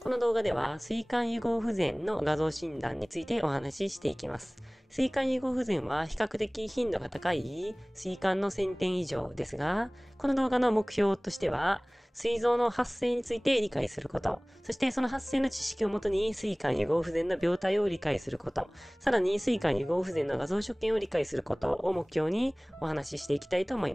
この動画では、水管融合不全の画像診断についてお話ししていきます。水管融合不全は比較的頻度が高い水管の1000点以上ですが、この動画の目標としては、膵臓の発生について理解すること、そしてその発生の知識をもとに水管融合不全の病態を理解すること、さらに水管融合不全の画像所見を理解することを目標にお話ししていきたいと思い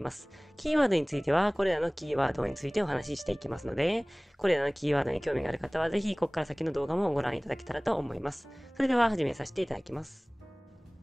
ます。キーワードについては、これらのキーワードについてお話ししていきますので、これらのキーワードに興味がある方は、ぜひここから先の動画もご覧いただけたらと思います。それでは始めさせていただきます。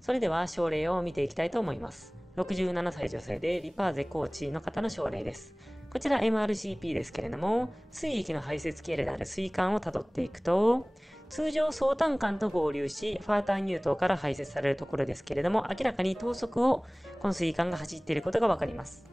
それでは症例を見ていきたいと思います。67歳女性でリパーゼコーチの方の症例です。こちら MRCP ですけれども、水液の排泄経路である水管をたどっていくと、通常相単管と合流し、ファーター乳頭から排泄されるところですけれども、明らかに等速をこの水管が走っていることがわかります。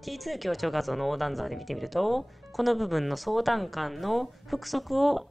T2 強調画像の横断像で見てみると、この部分の相談間の複足を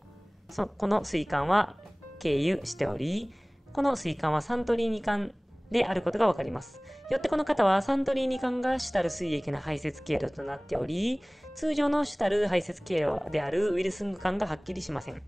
そこの水管は経由しており、この水管はサントリーニ管であることがわかります。よってこの方はサントリーニ管が主たる水液の排泄経路となっており、通常の主たる排泄経路であるウィルスング管がはっきりしません。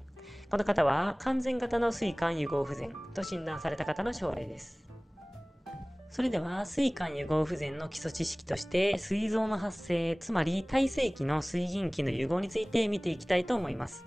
この方は完全型の水管融合不全と診断された方の症例です。それでは、水管融合不全の基礎知識として、膵臓の発生、つまり体性期の水銀器の融合について見ていきたいと思います。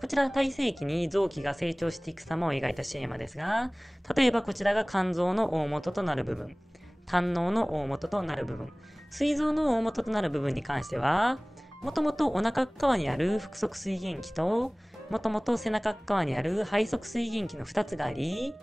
こちら体性期に臓器が成長していく様を描いたシーマですが、例えばこちらが肝臓の大元となる部分、胆嚢の大元となる部分、膵臓の大元となる部分に関しては、もともとお腹側にある腹側水源器と、もともと背中側にある背側水源器の2つがあり、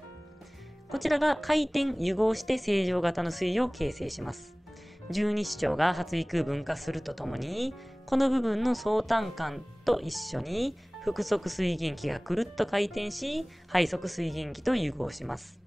こちらが回転、融合して正常型の水位を形成します。十二指腸が発育分化するとともに、この部分の相単管と一緒に、腹側水源器がくるっと回転し、背側水源器と融合します。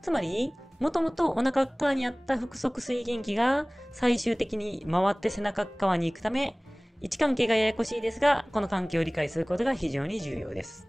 つまり、もともとお腹側にあった腹側水源器が最終的に回って背中側に行くため、位置関係がややこしいですが、この関係を理解することが非常に重要です。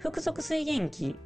腹側水源器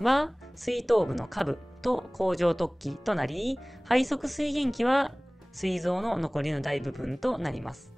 は水頭部の下部と甲状突起となり、背側水源器は膵臓の残りの大部分となります。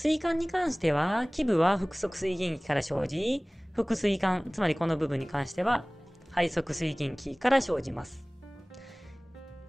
膵管に関しては、基部は腹側水源器から生じ、腹水管、つまりこの部分に関しては、背側水源器から生じます。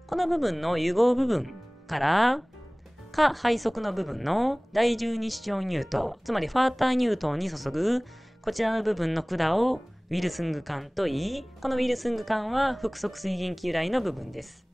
この部分の融合部分から、下背側の部分の第十二指腸乳頭、つまりファーター乳頭に注ぐ、こちらの部分の管をウィルスング管といい、このウィルスング管は腹側水源器由来の部分です。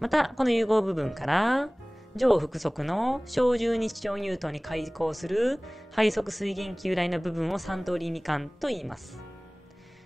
また、この融合部分から、上腹側の小十二指腸乳頭に開口する背側水源器由来の部分を三通り二管と言います。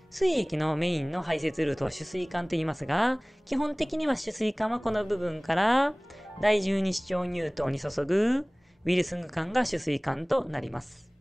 水液のメインの排泄ルートを主水管と言いますが、基本的には主水管はこの部分から第十二指腸乳頭に注ぐウィルスング管が主水管となります。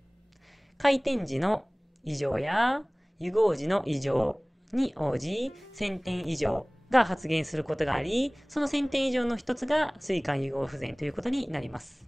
回転時の異常や融合時の異常に応じ、1000点以上が発現することがあり、その1000点以上の一つが水管融合不全ということになります。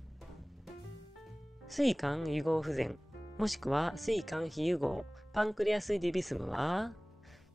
水管融合不全、もしくは水管非融合、パンクレアスディビスムは、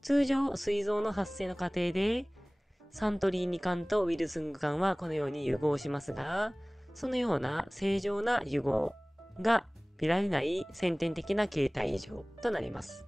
通常、膵臓の発生の過程で、サントリーニ管とウィルスング管はこのように融合しますが、そのような正常な融合が見られない先天的な形態異常となります。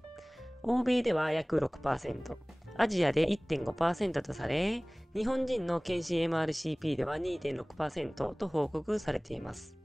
欧米では約6%、アジアで1.5%とされ、日本人の検診 MRCP では2.6%と報告されています。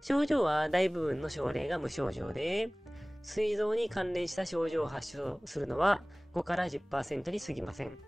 症状は大部分の症例が無症状で、膵臓に関連した症状を発症するのは5から10%に過ぎません。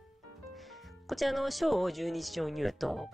こちらの小を十二指腸乳頭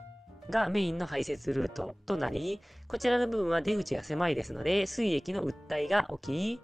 がメインの排泄ルートとなり、こちらの部分は出口が狭いですので、水液の訴えが起き、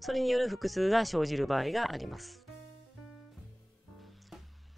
それによる腹痛が生じる場合があります。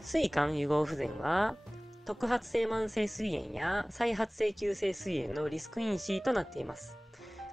水管融合不全は、特発性慢性膵炎や再発性急性膵炎のリスク因子となっています。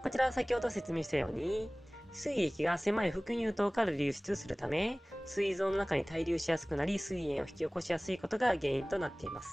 こちらは先ほど説明したように、水液が狭い副乳頭から流出するため、膵臓の中に滞留しやすくなり、膵炎を引き起こしやすいことが原因となっています。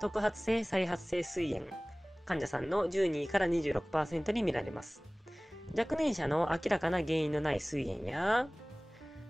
特発性再発性膵炎、患者さんの12から26%に見られます。若年者の明らかな原因のない膵炎や、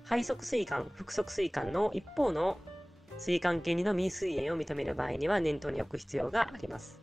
肺側膵管、腹側膵管の一方の膵管系にのみ膵炎を認める場合には念頭に置く必要があります。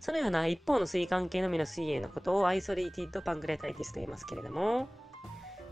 そのような一方の水管系のみの水炎のことをアイソレイティッドパンクレタイティスと言いますけれども、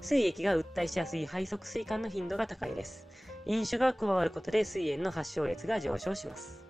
水液が訴えしやすい肺側水管の頻度が高いです。飲酒が加わることで水炎の発症率が上昇します。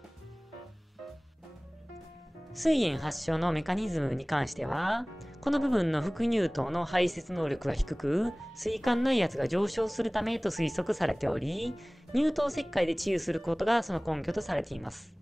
水炎発症のメカニズムに関しては、この部分の副乳頭の排泄能力が低く、水管内圧が上昇するためと推測されており、乳頭切開で治癒することがその根拠とされています。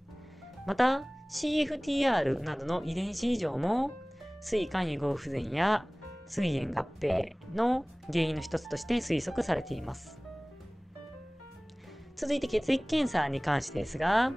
また、CFTR などの遺伝子異常も、水管融合不全や水炎合併の原因の一つとして推測されています。続いて血液検査に関してですが、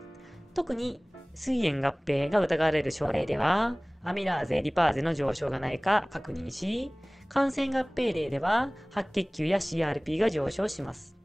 特に水炎合併が疑われる症例では、アミラーゼ、リパーゼの上昇がないか確認し、感染合併例では白血球や CRP が上昇します。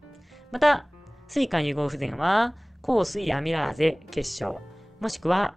また、水管融合不全は、抗水アミラーゼ結晶、もしくは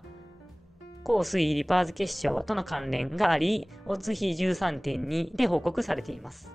抗水リパーズ結晶との関連があり、オツ比13.2で報告されています。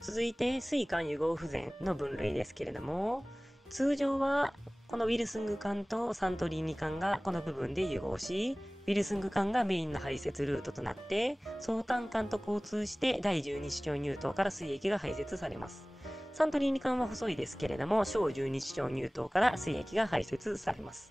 続いて、水管融合不全の分類ですけれども、通常はこのウィルスング管とサントリーニ管がこの部分で融合し、ウィルスング管がメインの排泄ルートとなって、相単管と交通して第12指腸乳頭から水液が排泄されます。サントリーニ管は細いですけれども、小十二指腸乳頭から水液が排泄されます。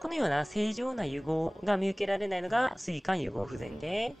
このような正常な融合が見受けられないのが水管融合不全で、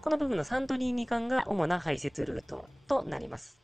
この部分のサントリーニ管が主な排泄ルートとなります。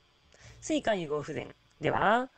水管融合不全では、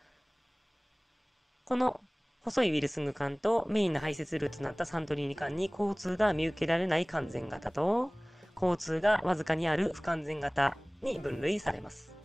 この細いウィルスング管とメインの排泄ルートとなったサントリーニ管に交通が見受けられない完全型と、交通がわずかにある不完全型に分類されます。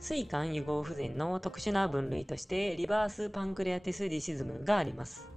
水管融合不全の特殊な分類としてリバースパンクレアテスディシズムがあります。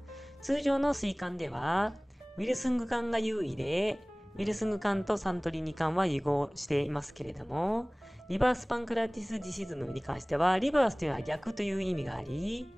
通常の水管では、ウィルスング管が優位で、ウィルスング管とサントリーニ管は融合していますけれども、リバースパンクレアティスディシズムに関しては、リバースというのは逆という意味があり、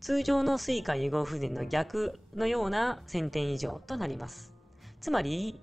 通常の水管融合不全の逆のような1000点以上となります。つまり、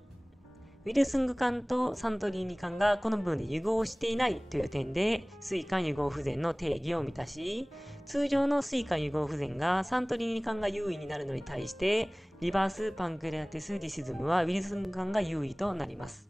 ウィルスング管とサントリーニ管がこの部分で融合していないという点で、水管融合不全の定義を満たし、通常の水管融合不全がサントリーニ管が優位になるのに対して、リバースパンクレアティスディシズムはウィルスング管が優位となります。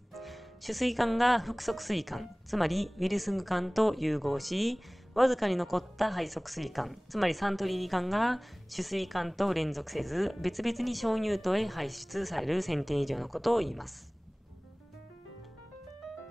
主水管が複足水管、つまりウィルスング管と融合し、わずかに残った肺側水管、つまりサントリーニ管が主水管と連続せず、別々に小乳頭へ排出される1000点以上のことを言います。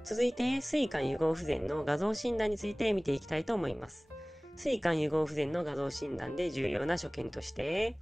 続いて、水管融合不全の画像診断について見ていきたいと思います。水管融合不全の画像診断で重要な所見として、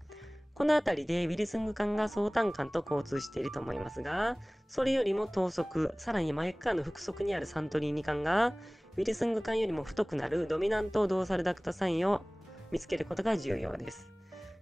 この辺りでウィルスング管が相単管と交通していると思いますが、それよりも等速、さらに真横からの複足にあるサントリーニ管が、ウィルスング管よりも太くなるドミナントドーサルダクトサインを見つけることが重要です。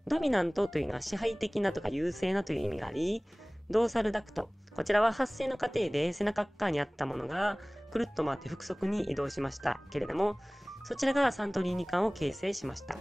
ドミナントというのは支配的なとか優勢なという意味があり、ドーサルダクト、こちらは発生の過程で背中側にあったものがくるっと回って腹側に移動しましたけれども、そちらがサントリーニ管を形成しました。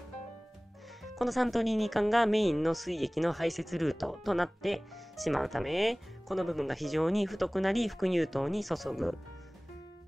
このサントリーニ管がメインの水液の排泄ルートとなってしまうため、この部分が非常に太くなり副乳頭に注ぐ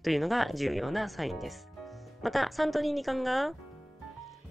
というのが重要なサインです。また、サントリーニ管が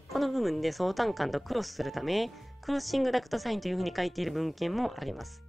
この部分で相単管とクロスするため、クロッシングダクトサインというふうに書いている文献もあります。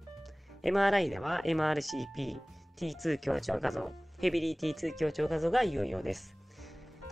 MRI では MRCP、T2 強調画像、ヘビリー T2 強調画像が有用です。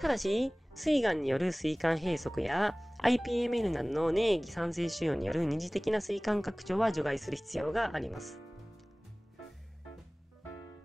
ただし、膵がんによる膵管閉塞や IPMN などの粘液酸性腫瘍による二次的な膵管拡張は除外する必要があります。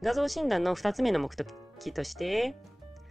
画像診断の2つ目の目的として、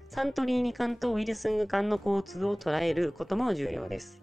サントリーニ管とウィルスング管の交通を捉えることも重要です。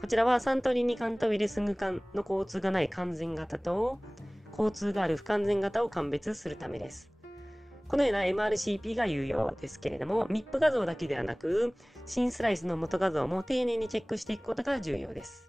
こちらはサントリーニ管とウィルスング管の交通がない完全型と交通がある不完全型を鑑別するためです。このような MRCP が有用ですけれども、MIP 画像だけではなく、新スライスの元画像も丁寧にチェックしていくことが重要です。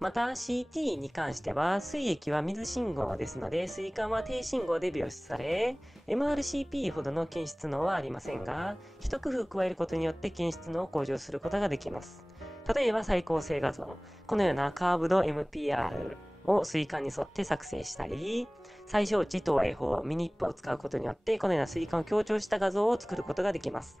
また CT に関しては水液は水信号ですので水管は低信号で描出され MRCP ほどの検出能はありませんが一工夫加えることによって検出能を向上することができます。例えば最高性画像。このようなカーブド MPR を水管に沿って作成したり、最小値投影法、ミニップを使うことによって、このような水管を強調した画像を作ることができます。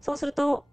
そうすると、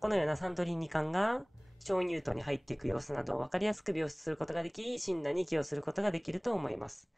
このようなサントリーニ管が小乳頭に入っていく様子などを分かりやすく描出することができ、診断に寄与することができると思います。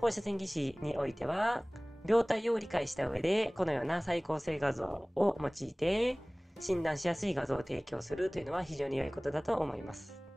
放射線技師においては、病態を理解した上で、このような再構成画像を用いて、診断しやすい画像を提供するというのは非常に良いことだと思います。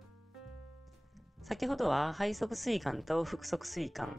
先ほどは背側水管と腹側水管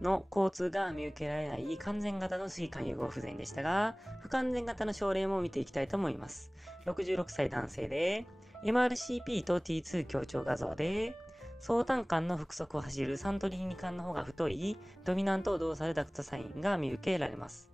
の交通が見受けられない完全型の水管融合不全でしたが、不完全型の症例も見ていきたいと思います。66歳男性で、MRCP と T2 強調画像で、相単管の腹側を走るサントリーニ管の方が太いドミナントを動作ダクトサインが見受けられます。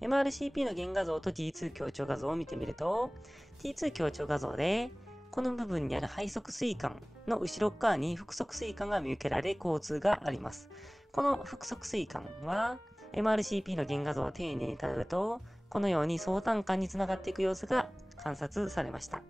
MRCP の原画像と T2 強調画像を見てみると、T2 強調画像でこの部分にある背側水管の後ろ側に腹側水管が見受けられ交通があります。この腹側水管は MRCP の原画像を丁寧にたどると、このように相単管につながっていく様子が観察されました。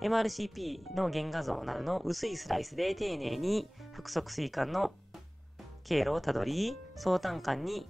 MRCP の原画像などの薄いスライスで丁寧に腹側水管の経路をたどり、相単管に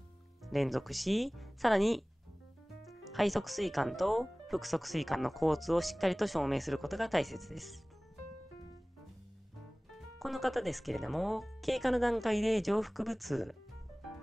連続し、さらに背側水管と腹側水管の交通をしっかりと証明することが大切です。この方ですけれども、経過の段階で上腹部痛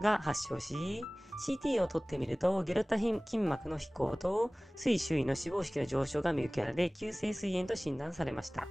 が発症し、CT を取ってみると、ゲルタ筋膜の飛行と水周囲の脂肪式の上昇が見受けられ、急性膵炎と診断されました。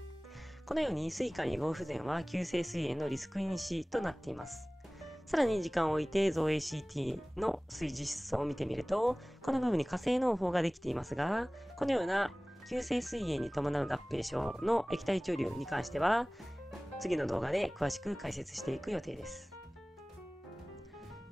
このように、膵管融合不全は急性膵炎のリスク因子となっています。さらに時間を置いて造影 CT の水磁質を見てみると、この部分に火星農法ができていますが、このような急性膵炎に伴う合併症の液体貯留に関しては、次の動画で詳しく解説していく予定です。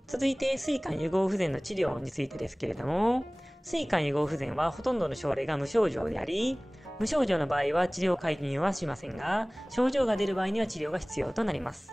続いて、膵管融合不全の治療についてですけれども、膵管融合不全はほとんどの症例が無症状であり、無症状の場合は治療介入はしませんが、症状が出る場合には治療が必要となります。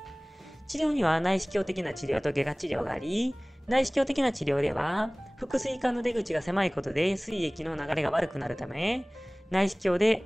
治療には内視鏡的な治療と外科治療があり、内視鏡的な治療では、腹水管の出口が狭いことで水液の流れが悪くなるため、内視鏡で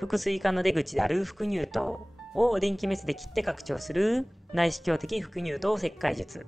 腹水管の出口である腹乳頭を電気メスで切って拡張する内視鏡的腹乳頭切開術。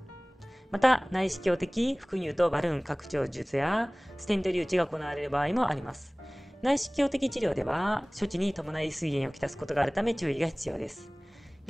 また、内視鏡的腹乳頭バルーン拡張術やステント留置が行われる場合もあります。内視鏡的治療では、処置に伴い水炎をきたすことがあるため注意が必要です。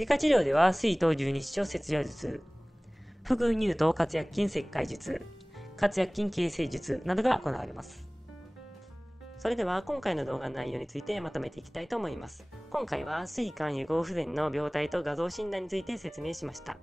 外科治療では、水頭十二指腸切除術、腹乳頭活躍筋切開術、活躍筋形成術などが行われます。それでは今回の動画の内容についてまとめていきたいと思います。今回は水管融合不全の病態と画像診断について説明しました。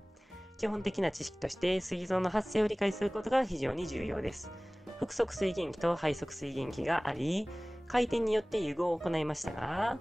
基本的な知識として膵臓の発生を理解することが非常に重要です。腹側水源器と背側水源器があり、回転によって融合を行いましたが、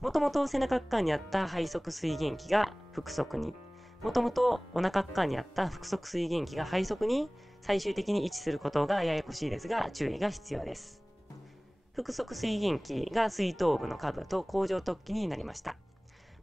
もともと背中側にあった背側水源器が腹側に、もともとお腹側にあった腹側水源器が背側に最終的に位置することがややこしいですが注意が必要です。腹側水源器が水頭部の下部と甲状突起になりました。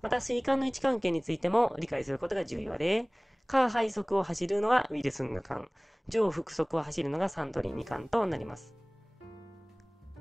また水管の位置関係についても理解することが重要で、下背側を走るのがウィルスング管、上腹側を走るのがサントリーニ管となります。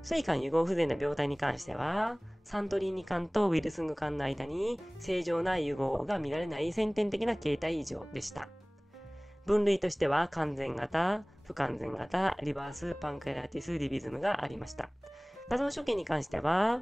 水管融合不全の病態に関しては、サントリーニ管とウィルスング管の間に正常な融合が見られない先天的な形態異常でした。分類としては完全型、不完全型、リバース、パンクラティス、リビズムがありました。画像処刑に関しては、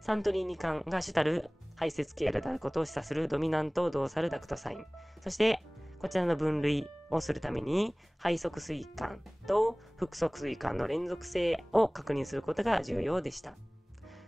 サントリーニ管が主たる排泄経路であることを示唆するドミナントドーサルダクトサイン。そして、こちらの分類をするために、背側水管と腹側水管の連続性を確認することが重要でした。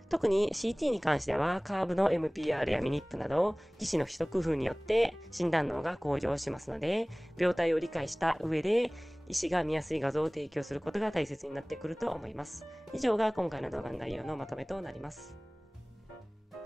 特に CT に関しては、カーブの MPR やミニップなど、技師の一工夫によって診断能が向上しますので、病態を理解した上で、医師が見やすい画像を提供することが大切になってくると思います。以上が今回の動画の内容のまとめとなります。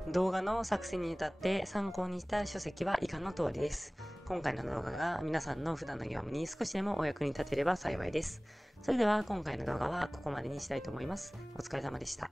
動画の作成に至って参考にした書籍は以下の通りです。今回の動画が皆さんの普段の業務に少しでもお役に立てれば幸いです。それでは今回の動画はここまでにしたいと思います。お疲れ様でした。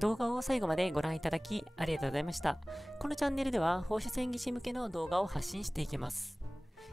動画を最後までご覧いただきありがとうございました。このチャンネルでは放射線技師向けの動画を発信していきます。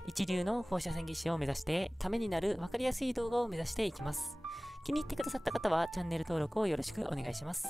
一流の放射線技師を目指してためになる分かりやすい動画を目指していきます。気に入ってくださった方はチャンネル登録をよろしくお願いします。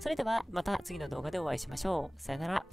それではまた次の動画でお会いしましょう。さよなら。